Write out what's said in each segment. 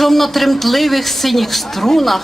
що в натремтливих синіх струнах,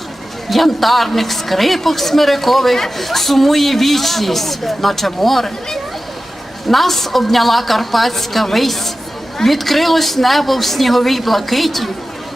янтарних скрипах смирикових сумує вічність, наче море. Нас обняла карпатська вись, відкрилось небо в сніговій блакиті.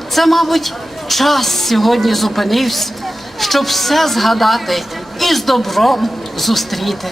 Це, мабуть, час сьогодні зупинився, щоб все згадати і з добром зустріти.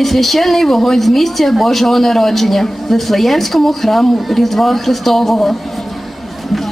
Цей священний вогонь з місця Божого народження в Вифлеємському храму Різдва Христового.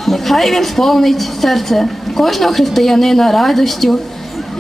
Нехай він сповнить серце кожного християнина радістю,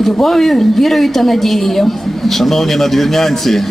любов'ю, вірою та надією. Шановні надвірнянці,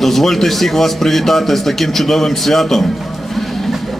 дозвольте всіх вас привітати з таким чудовим святом,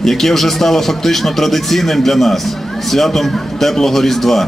яке вже стало фактично традиційним для нас святом теплого Різдва.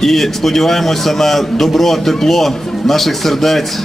І сподіваємося на добро, тепло наших сердець,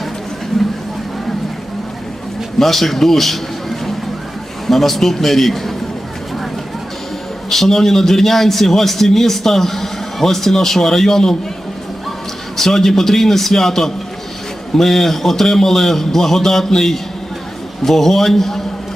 наших душ на наступний рік. Шановні надвірнянці, гості міста, гості нашого району. Сьогодні потрійне свято. Ми отримали благодатний вогонь,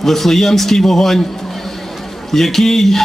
вифлеємський вогонь, який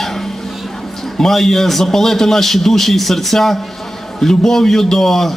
має запалити наші душі і серця любов'ю до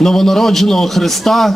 новонародженого Христа,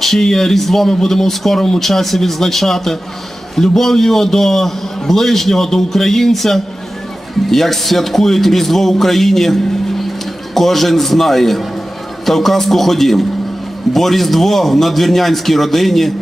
чиє Різдво ми будемо у скорому часі відзначати, любов'ю до ближнього, до українця. Як святкують Різдво в Україні, кожен знає. Та в казку ходім. Бо Різдво в надвірнянській родині,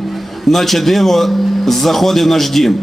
наче диво, заходив наш дім.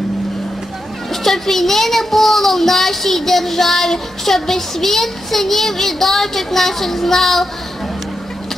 Щоб війни не було в нашій державі, щоб світ синів і дочок наших знав,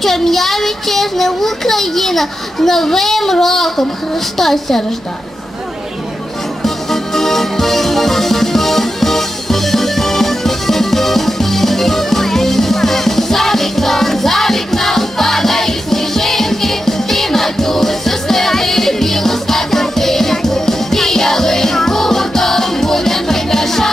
щоб я вітчизна Україна з Новим роком Христос рождає.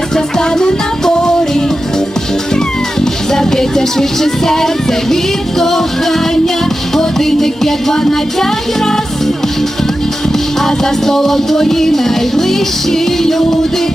Щастя стане на поріг. Заб'ється швидше серце від кохання, годинник п'ять дванадцять раз. А за столом твої найближчі люди,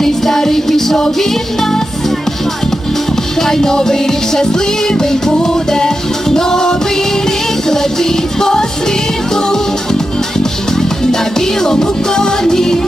рік старий пішов від нас. Хай новий рік щасливий буде, новий рік летить по світу на білому коні,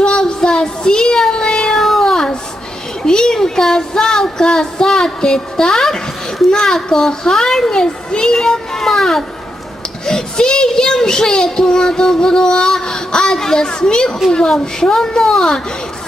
щоб засіяли вас. Він казав казати так, на кохання сіє мак. Сієм житу на добро, а для сміху вам шоно.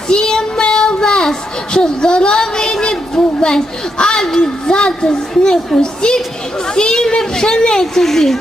Сіме вес, що здоровий рік був весь, а відзати з них усіх сіме пшеницю він.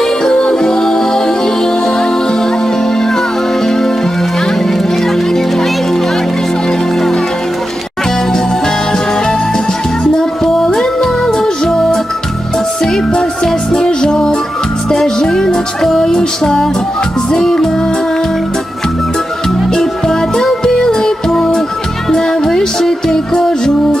жовтий кожух,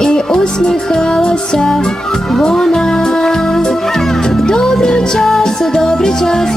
і усміхалася вона. Добрий час, добрий час.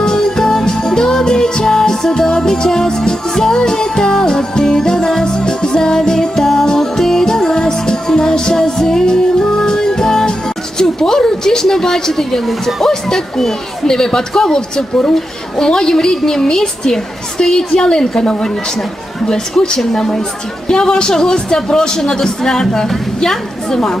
Тішно бачити ялицю ось таку. Не випадково в цю пору у моїм ріднім місті стоїть ялинка новорічна, блискучим на мисті. Я ваша гостя прошена до свята. Я зима.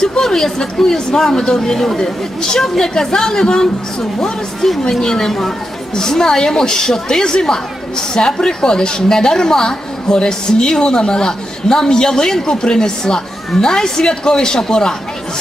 Цю пору я святкую з вами, добрі люди. Щоб не казали вам, суворості в мені нема. Знаємо, що ти зима, все приходиш не дарма. Горе снігу намела, нам ялинку принесла, найсвятковіша пора,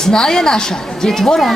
знає наша дітвора.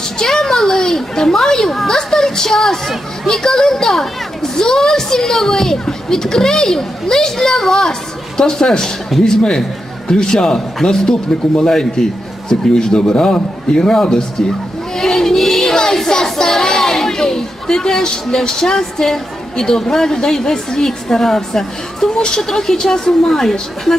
Ще малий, та маю досталь часу. Мій календар зовсім новий. Відкрию лиш для вас. Та все ж, візьми ключа, наступнику маленький. Це ключ добра і радості. Гнівайся, старенький. Ти теж для щастя і добра людей весь рік старався, тому що трохи часу маєш. На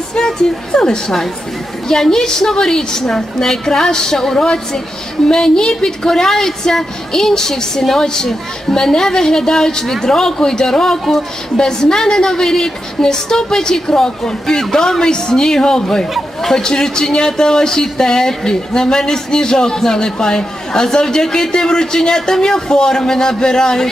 святі залишайся. Я ніч новорічна, найкраща у році. Мені підкоряються інші всі ночі. Мене виглядають від року й до року. Без мене новий рік не ступить і кроку. Відомий сніговик, хоч рученята ваші теплі, на мене сніжок налипає, а завдяки тим рученятам я форми набираю.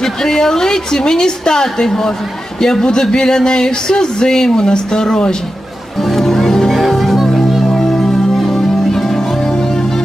І при ялиці мені стати гоже. Я буду біля неї всю зиму насторожі.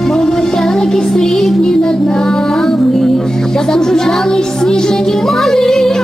Мовитяники срібні над нами, закружали сніжені малі,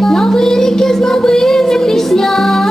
новий рік із новими піснями,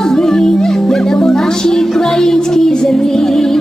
нашій країнській землі,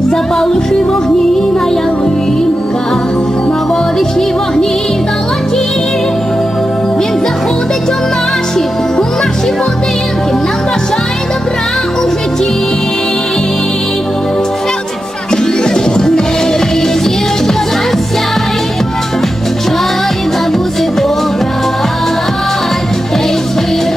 запаливши вогні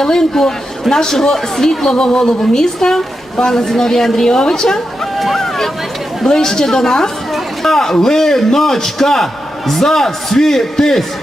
ялинку нашого світлого голову міста, пана Зіновія Андрійовича. Ближче до нас. Ялиночка, засвітись!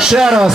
Ще раз.